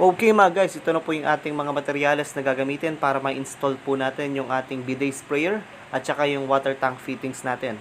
Okay mga guys, ito na po yung ating mga materyales na gagamitin para ma-install po natin yung ating bidet sprayer at saka yung water tank fittings natin.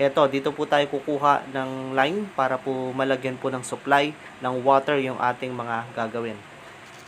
Ito, dito po tayo kukuha ng line para po malagyan po ng supply ng water yung ating mga gagawin.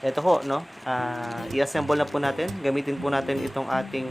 Ito ho, no? ah, i-assemble na po natin. Gamitin po natin itong ating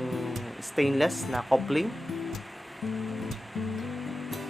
stainless na coupling.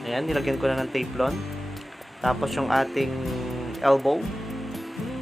Ayan, nilagyan ko na ng tape Tapos yung ating elbow.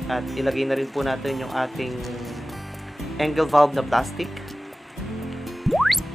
At ilagay na rin po natin yung ating angle valve na plastic.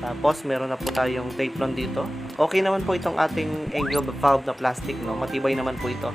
Tapos meron na po tayong tape dito. Okay naman po itong ating angle valve na plastic, no? Matibay naman po ito.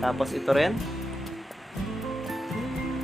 Tapos ito rin.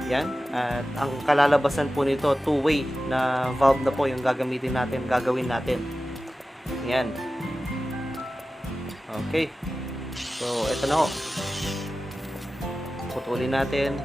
Yan. At ang kalalabasan po nito, two-way na valve na po yung gagamitin natin, gagawin natin. Yan. Okay. So, ito na ho. Putulin natin.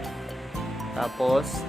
Tapos,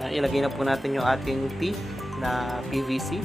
ah, ilagay na po natin yung ating T na PVC.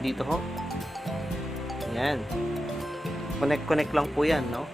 Dito ho. Yan. Connect-connect lang po yan, no?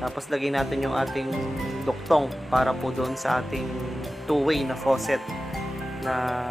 Tapos, lagay natin yung ating duktong para po doon sa ating two-way na faucet na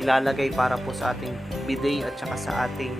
ilalagay para po sa ating bidet at saka sa ating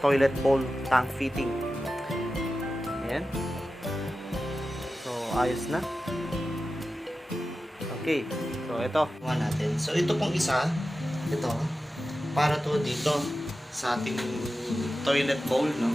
toilet bowl tank fitting. Ayan. So, ayos na. Okay. So, ito. Kuha natin. So, ito pong isa. Ito. Para to dito sa ating toilet bowl, no?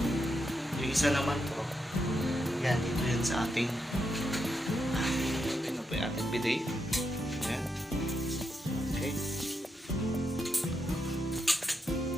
Yung isa naman po. Yan, dito yun sa ating ito po yung ating bidet. Yan. Okay.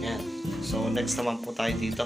Yan. So, next naman po tayo dito.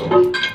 Ayan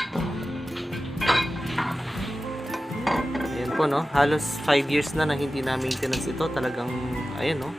po, no? Halos 5 years na na hindi na maintenance ito. Talagang, ayan, no?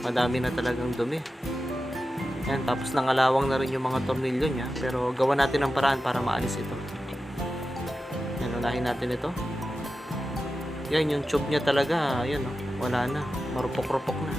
Madami na talagang dumi. Ayan, tapos nangalawang na rin yung mga tornilyo niya. Pero gawa natin ang paraan para maalis ito. Ayan, unahin natin ito. Yan, yung tube niya talaga, ayan, no? Wala na. Marupok-rupok na.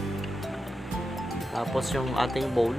Tapos yung ating bowl.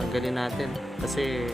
Tanggalin natin. Kasi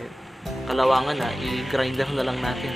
kalawangan na, i-grinder na lang natin.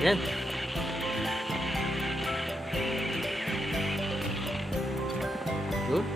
Yan. Good.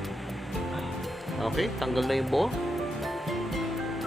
Okay, tanggal na yung buo.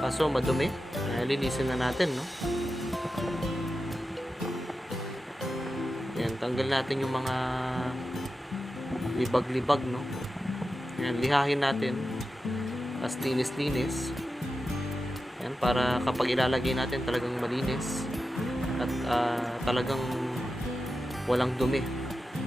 Kaso madumi. Linisin na natin, no? Yan, tanggal natin yung mga libag-libag, no? Yan, lihahin natin. Tapos linis-linis. Yan, para kapag ilalagay natin talagang malinis at ah, talagang walang dumi.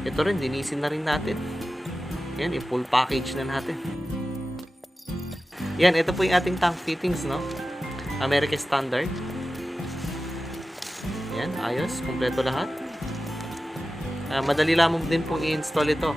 Ito rin, dinisin na rin natin. Yan, i-full package na natin. Yan, ito po yung ating tank fittings, no? American Standard. Yan, ayos. Kompleto lahat. Ah, madali lamang din pong i-install ito.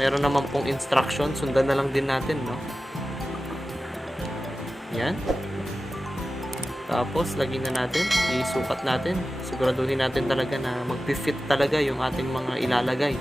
Meron naman pong instruction. Sundan na lang din natin, no? Yan. Tapos, lagyan na natin. Isukat natin. Siguraduhin natin talaga na mag-fit talaga yung ating mga ilalagay.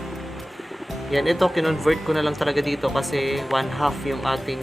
Yan, ito, kinonvert ko na lang talaga dito kasi one half yung ating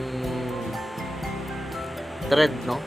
thread, no?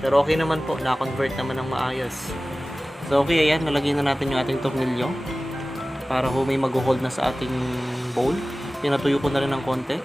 Pero okay naman po, na-convert naman ng maayos. So, okay, ayan, nalagyan na natin yung ating tornilyo para ho may mag-hold na sa ating bowl. Pinatuyo ko na rin ng konti.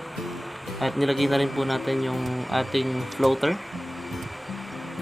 At nilagay na rin po natin yung ating floater.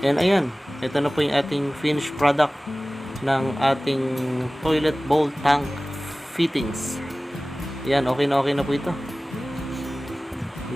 And ayan, ito na po yung ating finished product ng ating toilet bowl tank fittings. Yan, okay na okay na po ito.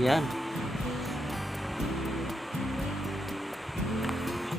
Yan.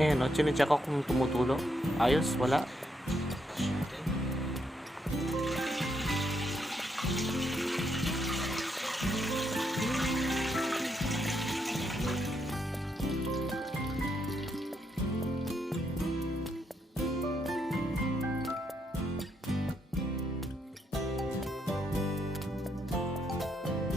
Ayan, no, chinecheck ko kung tumutulo. Ayos, wala.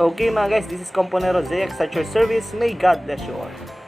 Okay mga guys, this is Componero ZX at your service. May God bless you all.